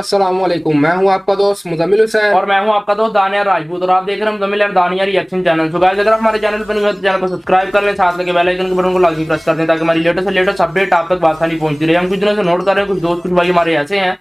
वालेकुम। मैं हूँ आपका दोस्त मुजम्मिल हुसैन। और मैं हूँ आपका दोस्त दानिया राजपूत। और आप देख रहे हैं मुजम्मिल और दानिया रिएक्शन चैनल सो गाइस अगर आप हमारे चैनल पर हो तो चैनल को सब्सक्राइब कर लें साथ लगे बेल आइकन के बटन को लाजमी प्रेस कर दें ताकि हमारी लेटेस्ट से लेटेस्ट अपडेट आप तक आसानी पहुँचती रहे। हम कुछ दिनों से नोट कर रहे हैं कुछ दोस्त कुछ भाई हमारे ऐसे हैं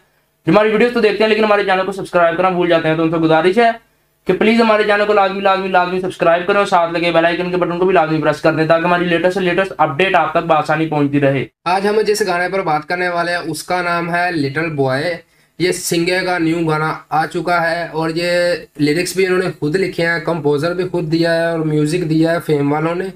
जो हमारी वीडियोस तो देखते हैं लेकिन हमारे चैनल को सब्सक्राइब करना भूल जाते हैं। तो उनसे गुजारिश है कि प्लीज़ हमारे चैनल को लाजमी लाजमी लाजमी सब्सक्राइब करें और साथ लगे बेल आइकन के बटन को भी लाजमी प्रेस कर दें ताकि हमारी लेटेस्ट से लेटेस्ट अपडेट आप तक आसानी पहुँचती रहे। आज हम जिस गाने पर बात करने वाले हैं उसका नाम है लिटिल बॉय ये सिंगे का न्यू गाना आ चुका है और ये लिरिक्स भी इन्होंने खुद लिखे हैं कंपोजर भी खुद दिया है और म्यूज़िक दिया है फेम वालों ने।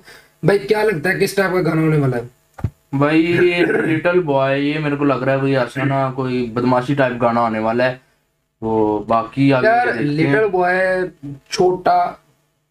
भाई क्या लगता है किस टाइप का गाना होने वाला है? भाई ये लिटल बॉय ये मेरे को लग रहा है कोई ऐसा ना कोई बदमाशी टाइप गाना आने वाला है। तो बाकी यार देखते बॉय छोटा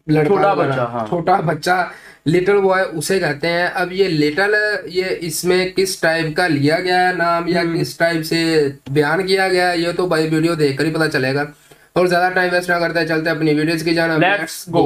छोटा बच्चा, हाँ। छोटा बच्चा लिटिल बॉय उसे कहते हैं अब ये लिटल ये इसमें किस टाइप का लिया गया है नाम या हम्म। किस टाइप से बयान किया गया है ये तो भाई वीडियो देखकर ही पता चलेगा और ज़्यादा टाइम वेस्ट ना करते चलते अपनी वीडियोस की जाना let's go.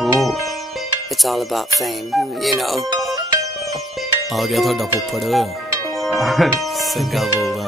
Oh. It's all about fame, you know. आ गया था डफुफड़ संगा बोलदा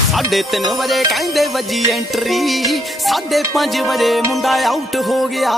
साढ़े तीन बजे कहते बजी एंट्री साढ़े पाँच बजे मुंडा आउट हो गया।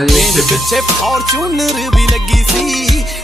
मेरे पीछे फॉर्चूनर भी लगी सी।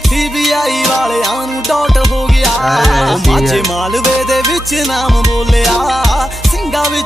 सीबीआई वाले आनू डॉट हो गया। माचे मालवे दे विच नाम बोलिया।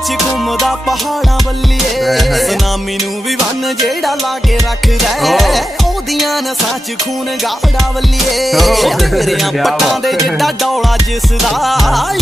ਵਿੱਚ ਘੁੰਮਦਾ ਪਹਾੜਾਂ ਬੱਲੀਏ। ਸੁਨਾਮੀ ਨੂੰ ਵੀ ਵੰਨ ਜਿਹੜਾ ਲਾ ਕੇ ਰੱਖਦਾ ਹੈ, ਉਹਦੀਆਂ ਨਸਾਂ 'ਚ ਖੂਨ ਗਾੜਾ ਬੱਲੀਏ। ਤੇਰੀਆਂ ਪੱਟਾਂ ਦੇ ਹੈ। ਜਿੱਡਾ ਡੌਲਾ ਜਿਸ ਦਾ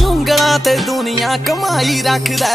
ਉਂਗਲਾਂ ਤੇ ਦੁਨੀਆ ਕਮਾਈ ਰੱਖਦਾ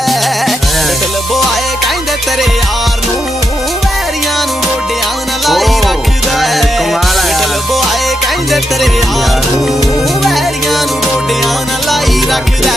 ਲਿਟਲ ਬੋਏ ਕਹਿੰਦੇ ਤੇਰੇ ਯਾਰ ਨੂੰ ਵੈਰੀਆਂ ਨੂੰ ਗੋਡਿਆਂ ਨਾਲ ਲਾਈ ਰੱਖਦਾ ਐ, ਕਮਾਲ ਆ। ਯਾਰ। ਲਿਟਲ ਬੋਏ ਕਹਿੰਦੇ ਤੇਰੇ ਯਾਰ ਨੂੰ ਵੈਰੀਆਂ ਨੂੰ ਗੋਡਿਆਂ ਨਾਲ ਲਾਈ ਰੱਖਦਾ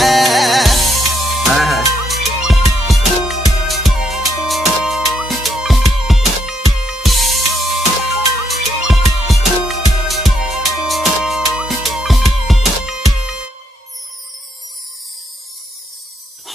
हाँ,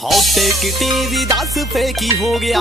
ਹੌਟੇ ਕਿਟੀ ਦੀ ਦੱਸ ਫੇ ਕੀ ਹੋ ਗਿਆ।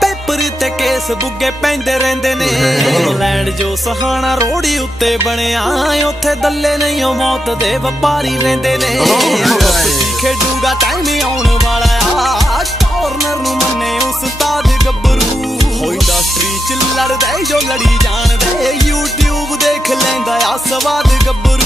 ਪੇਪਰ ਤੇ ਕੇਸ ਬੁੱਗੇ ਪੈਂਦੇ ਰਹਿੰਦੇ ਨੇ। ਇੰਗਲੈਂਡ ਜੋ ਸਹਾਣਾ ਰੋੜੀ ਉੱਤੇ ਬਣਿਆ ਉੱਥੇ ਦੱਲੇ ਨਹੀਂ ਉਹ ਮੌਤ ਦੇ ਵਪਾਰੀ ਰਹਿੰਦੇ ਨੇ। ਖੇਡੂਗਾ ਟਾਈਮ ਆਉਣ ਵਾਲਾ ਆ। ਕਾਰਨਰ ਨੂੰ ਮੰਨੇ ਉਸਤਾਦ ਗੱਭਰੂ। ਹੋ ਇੰਡਸਟਰੀ ਚ ਲੜਦੇ ਜੋ ਲੜੀ ਜਾਣਦੇ YouTube ਦੇਖ ਲੈਂਦਾ ਆ ਸਵਾਦ ਗੱਭਰੂ।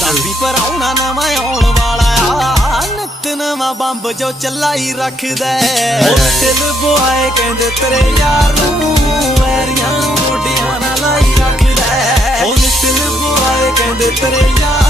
ਦਾਦੀ ਪਰ ਆਉਣਾ ਆ ਨਿਤ ਸਾਂਭ ਜੋ ਚੱਲਾ ਰੱਖਦਾ ਹੋਟਲ ਬੁਆਏ ਕਹਿੰਦੇ ਤੇਰੇ ਯਾਰ ਨੂੰ ਐਰੀਆਂ ਮੋਢਿਆਂ ਨਾਲ ਲਾਈ ਰੱਖਦਾ ਹੋਟਲ ਬੁਆਏ ਕਹਿੰਦੇ ਤੇਰੇ ਯਾਰ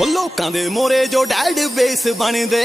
ਹੋ ਲੋਕਾਂ ਦੇ ਮੋਰੇ ਜੋ ਡੈਡ ਬੇਸ ਬਣਦੇ।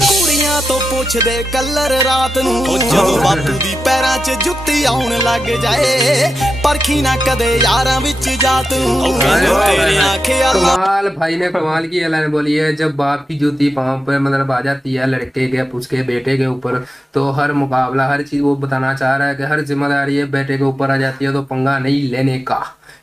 ਕੁੜੀਆਂ ਤੋਂ ਪੁੱਛਦੇ ਕਲਰ ਰਾਤ ਨੂੰ। ਜਦੋਂ ਬਾਪੂ ਦੀ ਪੈਰਾਂ 'ਚ ਜੁੱਤੀ ਆਉਣ ਲੱਗ ਜਾਏ ਪਰਖੀ ਨਾ ਕਦੇ ਯਾਰਾਂ ਵਿੱਚ ਜਾਤ ਨੂੰ ਉਹ ਕਹਿੰਦੇ ਤੇਰੀਆਂ ਖਿਆਲਾਂ कमाल भाई ने कमाल की लाइन बोली है जब बाप की जूती पाँव पर मतलब आ जाती है लड़के के उसके बेटे के ऊपर तो हर मुकाबला हर चीज वो बताना चाह रहा है कि हर जिम्मेदारी है बेटे के ऊपर आ जाती है तो पंगा नहीं लेने का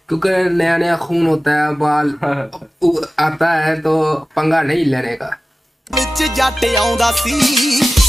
क्योंकि नया नया खून होता है बाल उ- आता है तो पंगा नहीं लेने का ਵਿੱਚ ਜੱਟ ਆਉਂਦਾ ਸੀ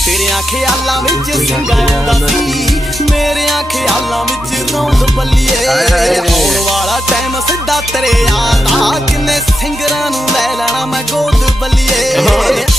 ਤੇਰਿਆਂ ਖਿਆਲਾਂ ਵਿੱਚ ਸਿੰਘਾ ਆਉਂਦਾ ਸੀ। ਮੇਰਿਆਂ ਖਿਆਲਾਂ ਵਿੱਚ ਰੌਂਦ ਬੱਲੀਏ। ਆਉਣ ਵਾਲਾ ਟਾਈਮ ਸਿੱਧਾ ਤੇਰੇ ਆਦਾ ਕਿੰਨੇ ਸਿੰਗਰਾਂ ਨੂੰ ਲੈ ਲੈਣਾ ਮੈਂ ਗੋਦ ਬੱਲੀਏ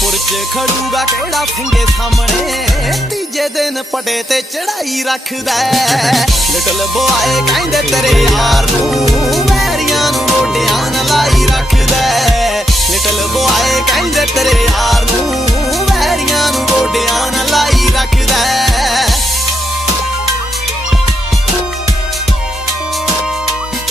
ਪੁਰਚ ਖੜੂਗਾ ਕਿਹੜਾ ਸਿੰਘੇ ਸਾਹਮਣੇ? ਤੀਜੇ ਦਿਨ ਪਟੇ ਤੇ ਚੜਾਈ ਰੱਖਦਾ ਲਿਟਲ ਬੋਏ ਕਹਿੰਦੇ ਤੇਰੇ ਯਾਰ ਨੂੰ ਵੈਰੀਆਂ ਨੂੰ ਗੋਡਿਆਂ ਨਾਲ ਲਾਈ ਰੱਖਦਾ ਲਿਟਲ ਬੋਏ ਕਹਿੰਦੇ ਤੇਰੇ ਯਾਰ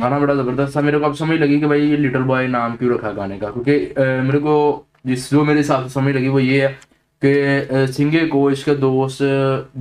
गाना बड़ा ज़बरदस्त था। मेरे को अब समझ लगी कि भाई ये लिटिल बॉय नाम क्यों रखा गाने का? क्योंकि मेरे को जिस, जो मेरे हिसाब से समझ लगी वो ये है। कि अ, सिंगे को इसके दोस्त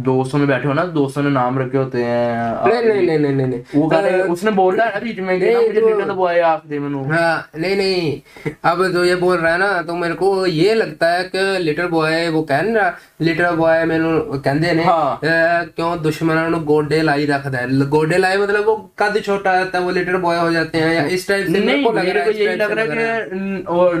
दोस्तों में बैठे हो ना दोस्तों ने नाम रखे होते हैं नहीं नहीं नहीं नहीं नहीं नहीं वो गाने उसने बोला है ना बीच में कि ना नहीं, मुझे वो- लिटिल बॉय आख दे मैनू हाँ नहीं नहीं अब जो ये बोल रहा है ना तो मेरे को ये लगता है कि लिटिल बॉय वो कह नहीं रहा लिटिल बॉय मैनू कहते ने हाँ। अ, क्यों दुश्मनों ਨੂੰ ਗੋਡੇ ਲਾਈ ਰੱਖਦਾ ਹੈ ਗੋਡੇ ਲਾਏ मतलब वो कद छोटा रहता है वो लिटिल बॉय हो जाते हैं या इस टाइप से मेरे नहीं को लग मेरे रहा को है इस यही टाइप लग से रहा है कि न, और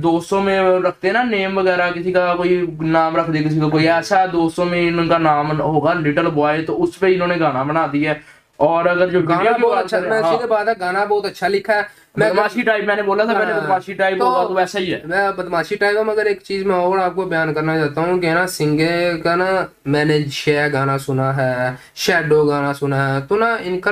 दोस्तों में रखते हैं ना नेम वगैरह किसी का कोई नाम रख दे किसी का कोई ऐसा दोस्तों में इनका नाम होगा लिटिल बॉय तो उस पे इन्होंने गाना बना दिया है। और अगर जो गाना बहुत अच्छा मैं हाँ, सीधे बात है गाना बहुत अच्छा लिखा है। मैं बदमाशी टाइप मैंने बोला था पहले हाँ, बदमाशी टाइप तो- होगा तो वैसा ही है। मैं बदमाशी टाइप है मगर एक चीज़ मैं और आपको बयान करना चाहता हूँ कि ना सिंगे का ना मैंने शे गाना सुना है शेडो गाना सुना है तो ना इनका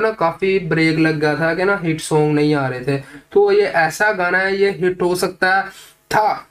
ना काफ़ी ब्रेक लग गया था कि ना हिट सॉन्ग नहीं आ रहे थे। तो ये ऐसा गाना है ये हिट हो सकता है था।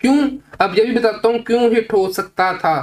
क्यों? अब ये भी बताता हूँ क्यों हिट हो सकता था।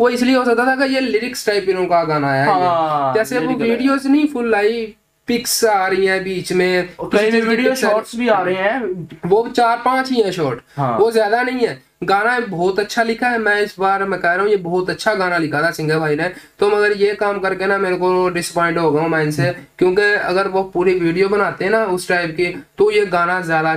वो इसलिए हो सकता था कि ये लिरिक्स टाइप इनों का गाना है हाँ, जैसे वो वीडियोस नहीं फुल आई पिक्स आ रही हैं बीच में। कई वीडियो शॉर्ट्स भी आ रहे हैं। वो चार पाँच ही है शॉर्ट हाँ। वो ज़्यादा नहीं है। गाना बहुत अच्छा लिखा है। मैं इस बार मैं कह रहा हूँ ये बहुत अच्छा गाना लिखा था सिंगर भाई ने। तो मगर ये काम करके ना मेरे को डिसअपॉइंट हो गया हूँ मैं इनसे क्योंकि अगर वो पूरी वीडियो बनाते हैं ना उस टाइप की तो ये गाना ज़्यादा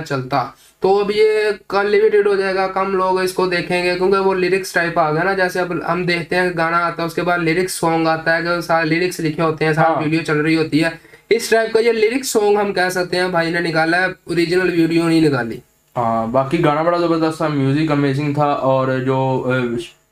चलता। तो अब ये कल लिमिटेड हो जाएगा कम लोग इसको देखेंगे क्योंकि वो लिरिक्स टाइप आ गया ना जैसे अब हम देखते हैं गाना आता है उसके बाद लिरिक्स सॉन्ग आता है सारे लिरिक्स लिखे होते हैं सारी हाँ। वीडियो चल रही होती है इस टाइप का ये लिरिक्स सॉन्ग हम कह सकते हैं भाई ने निकाला है ओरिजिनल वीडियो नहीं निकाली हाँ बाकी गाना बड़ा ज़बरदस्त था म्यूज़िक अमेजिंग था और जो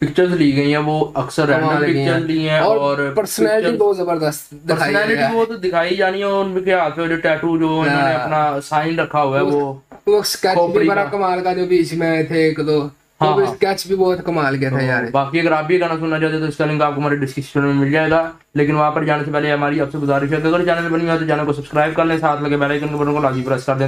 पिक्चर्स ली गई हैं वो अक्सर रैंडम पिक्चर्स ली हैं और और पर्सनैलिटी बहुत ज़बरदस्त पर्सनैलिटी वो तो दिखाई जानी है उनके हाथ पे जो टैटू जो इन्होंने हाँ। अपना साइन रखा हुआ है वो वो स्केच भी बड़ा कमाल का जो बीच में थे एक दो। हाँ, वो हाँ। स्केच भी बहुत कमाल के थे यार। बाकी अगर आप भी गाना सुनना चाहते हो तो इसका लिंक आपको हमारे डिस्क्रिप्शन में मिल जाएगा। लेकिन वहाँ पर जाने से पहले हमारी आपसे गुजारिश है अगर चैनल बनी हो तो चैनल को सब्सक्राइब कर लें साथ लगे बेल आइकन के बटन को लाजमी प्रेस कर दें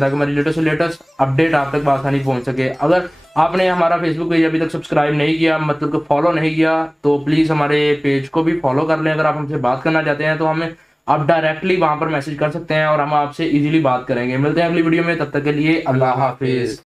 ताकि हमारी लेटेस्ट से लेटेस्ट अपडेट आप तक आसानी पहुँच सके। अगर आपने हमारा फेसबुक पेज अभी तक सब्सक्राइब नहीं किया मतलब फॉलो नहीं किया तो प्लीज़ हमारे पेज को भी फॉलो कर लें। अगर आप हमसे बात करना चाहते हैं तो हमें आप डायरेक्टली वहाँ पर मैसेज कर सकते हैं और हम आपसे इजीली बात करेंगे। मिलते हैं अगली वीडियो में, तब तक के लिए अल्लाह हाफिज।